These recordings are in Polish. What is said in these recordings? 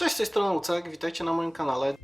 Cześć, z tej strony Lucek, witajcie na moim kanale.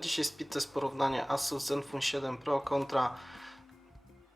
Dzisiaj speed test porównanie Asus Zenfone 7 Pro kontra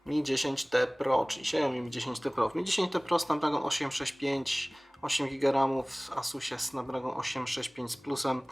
Mi 10T Pro, czyli Xiaomi Mi 10T Pro. W Mi 10T Pro Snapdragon 865, 8 GB w Asusie Snapdragon 865 z plusem.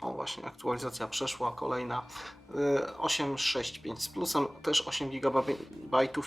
O właśnie, aktualizacja przeszła, kolejna. Y, 865 z plusem, też 8 GB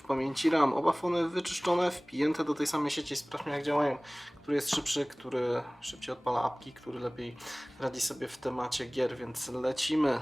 pamięci RAM. Oba fony wyczyszczone, wpięte do tej samej sieci. Sprawdźmy jak działają. Który jest szybszy, który szybciej odpala apki, który lepiej radzi sobie w temacie gier, więc lecimy.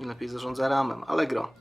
I lepiej zarządza ramem. Allegro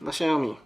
dla Xiaomi.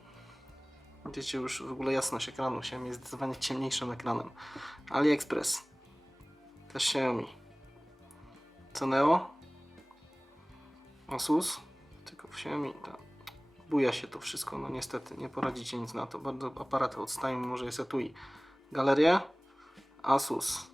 Widzicie już w ogóle jasność ekranu. Xiaomi jest zdecydowanie ciemniejszym ekranem. AliExpress. Też Xiaomi. Ceneo. Asus. Tylko w Xiaomi. Ta. Buja się to wszystko. No niestety nie poradzicie nic na to. Bardzo aparaty odstają, mimo że jest etui. Galeria. Asus.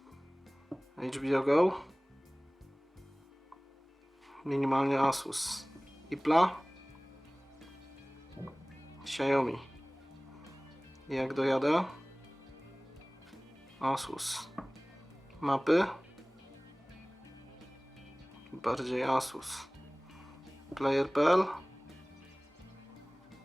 HBO Go. Minimalnie Asus. Ipla. Xiaomi. I jak dojadę? Asus. Mapy. Bardziej Asus. Player.pl.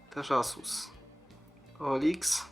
Też Asus. OLX.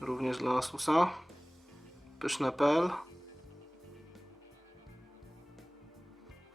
Również dla Asusa. Pyszne.pl.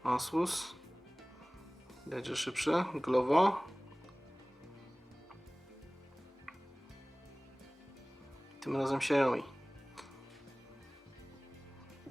Asus. Że szybszy. Glovo. Tym razem Xiaomi.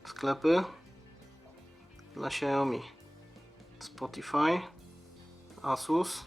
Sklepy dla Xiaomi. Spotify, Asus,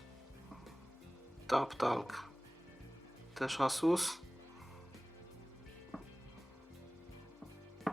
TapTalk, też Asus.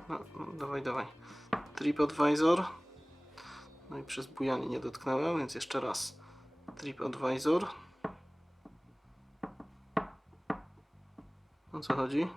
No, no, dawaj, dawaj. TripAdvisor. No i przez bujanie nie dotknąłem, więc jeszcze raz. TripAdvisor. O co chodzi?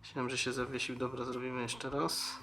Myślałem, że się zawiesił. Dobra, zrobimy jeszcze raz.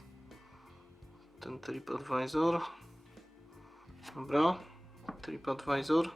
Ten TripAdvisor. Dobra. TripAdvisor.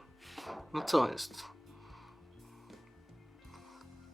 No co jest?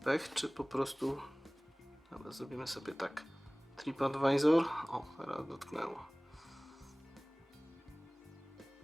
Pech, czy po prostu... Dobra, zrobimy sobie tak. TripAdvisor. O, teraz dotknęło.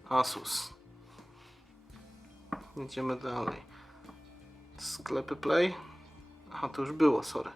Asus. Idziemy dalej. Sklepy Play. Aha, to już było, sorry.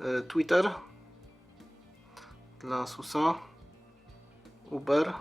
Y, Twitter. Dla Asusa. Uber.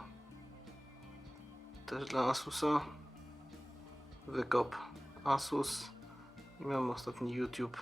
Też dla Asusa. Wykop. Asus. I mamy ostatni YouTube.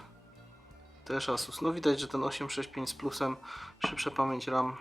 Też Asus. No widać, że ten 865 z plusem, szybsza pamięć RAM.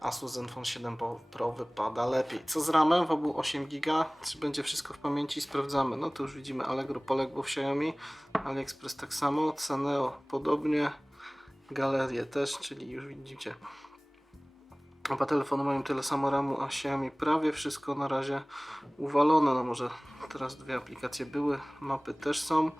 Asus Zenfone 7 Pro- Pro wypada lepiej. Co z RAMem? W obu 8 GB. Czy będzie wszystko w pamięci? Sprawdzamy. No to już widzimy Allegro poległo w Xiaomi. AliExpress tak samo. Ceneo podobnie. Galerię też, czyli już widzicie. Oba telefony mają tyle samo RAMu, a Xiaomi prawie wszystko na razie uwalone. No może teraz dwie aplikacje były. Mapy też są.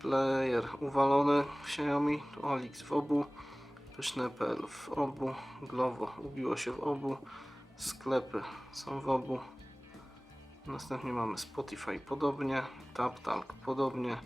Player uwalony Xiaomi. Olix w obu. Pyszne.pl w obu. Glovo ubiło się w obu. Sklepy są w obu. Następnie mamy Spotify podobnie. TapTalk podobnie.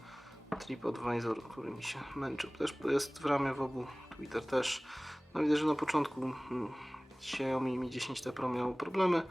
TripAdvisor, który mi się męczył, też jest w ramie w obu. Twitter też. No widzę, że na początku mm, Xiaomi Mi 10T Pro miało problemy.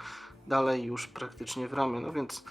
Dalej już praktycznie w ramie. No więc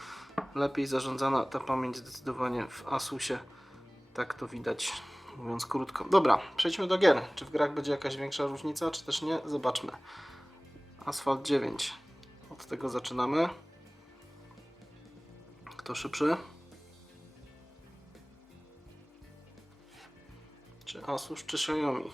lepiej zarządzana ta pamięć zdecydowanie w Asusie. Tak to widać, mówiąc krótko. Dobra, przejdźmy do gier. Czy w grach będzie jakaś większa różnica, czy też nie? Zobaczmy. Asphalt 9. Od tego zaczynamy. Kto szybszy? Czy Asus, czy Xiaomi?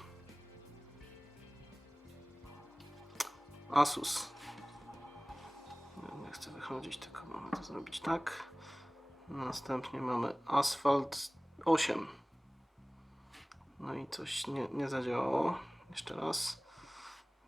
Asus. Nie, chcę wychodzić, tylko mamy to zrobić tak. Następnie mamy Asphalt 8. No i coś nie, nie zadziałało. Jeszcze raz.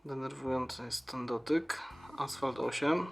Denerwujący jest ten dotyk. Asphalt 8.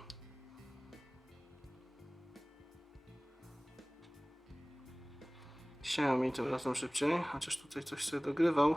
Xiaomi tym razem szybciej, chociaż tutaj coś sobie dogrywał,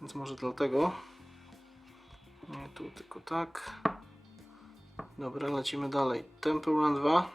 więc może dlatego. Nie tu, tylko tak. Dobra, lecimy dalej. Temple Run 2.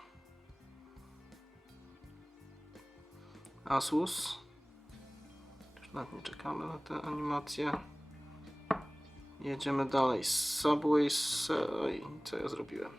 Asus. Już nawet nie czekamy na tę animację. Jedziemy dalej. Subway. Oj, co ja zrobiłem?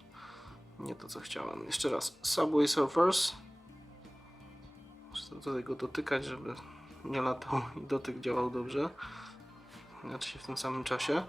Nie to co chciałem. Jeszcze raz. Subway Surfers. Muszę tutaj go dotykać, żeby nie latał i dotyk działał dobrze. Znaczy się w tym samym czasie.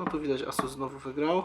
No tu widać Asus znowu wygrał.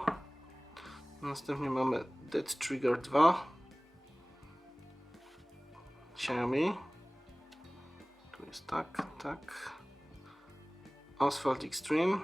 Następnie mamy Dead Trigger 2. Xiaomi. Tu jest tak, tak. Asphalt Extreme.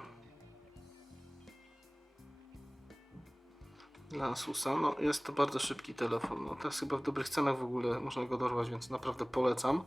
Dla Asusa. No jest to bardzo szybki telefon. No, teraz chyba w dobrych cenach w ogóle można go dorwać, więc naprawdę polecam.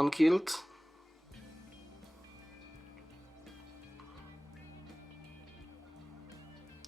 Unkilled.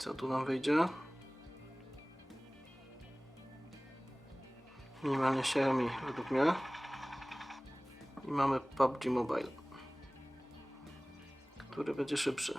Co tu nam wyjdzie? Minimalnie Xiaomi według mnie. I mamy PUBG Mobile, który będzie szybszy.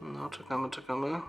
No, czekamy, czekamy.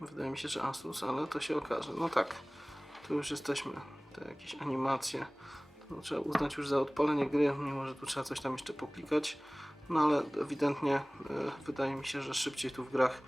Wydaje mi się, że Asus, ale to się okaże. No tak, tu już jesteśmy. Te jakieś animacje. To trzeba uznać już za odpalenie gry, mimo że tu trzeba coś tam jeszcze poklikać. No ale ewidentnie e, wydaje mi się, że szybciej tu w grach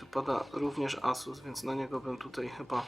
wypada również Asus, więc na niego bym tutaj chyba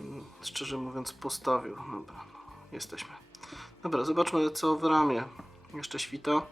mm, szczerze mówiąc postawił. Dobra, no, jesteśmy. Dobra, zobaczmy co w ramie jeszcze świta.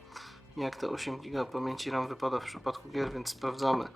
Jak te 8 GB pamięci RAM wypada w przypadku gier, więc sprawdzamy.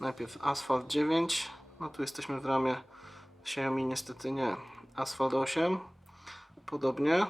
Najpierw Asphalt 9. No tu jesteśmy w ramie Xiaomi niestety nie. Asphalt 8. Podobnie.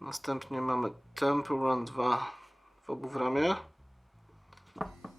Następnie mamy Temple Run 2 w obu w ramię.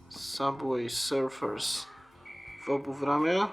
Subway Surfers w obu w ramię.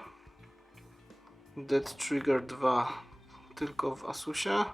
Dead Trigger 2 tylko w Asusie.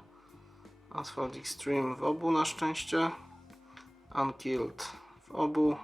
Asphalt Extreme w obu na szczęście. Unkilled w obu.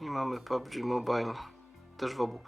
I mamy PUBG Mobile też w obu.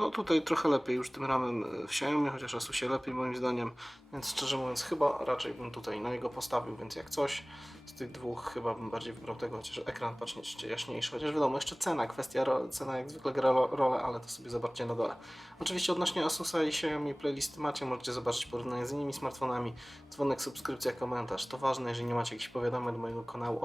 No tutaj trochę lepiej już tym ramem e, w Xiaomi, chociaż Asusie lepiej moim zdaniem. Więc szczerze mówiąc chyba raczej bym tutaj na niego postawił, więc jak coś z tych dwóch chyba bym bardziej wybrał tego, chociaż ekran patrzcie jaśniejszy. Chociaż wiadomo, jeszcze cena, kwestia cena jak zwykle gra ro- rolę, ale to sobie zobaczcie na dole. Oczywiście odnośnie Asusa i Xiaomi playlisty macie, możecie zobaczyć porównanie z innymi smartfonami. Dzwonek, subskrypcja, komentarz. To ważne, jeżeli nie macie jakichś powiadomień do mojego kanału,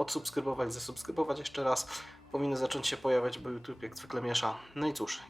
odsubskrybować, zasubskrybować jeszcze raz. Powinny zacząć się pojawiać, bo YouTube jak zwykle miesza. No i cóż,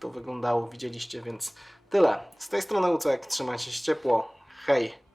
to wyglądało, widzieliście, więc tyle. Z tej strony Ucek, trzymajcie się ciepło. Hej!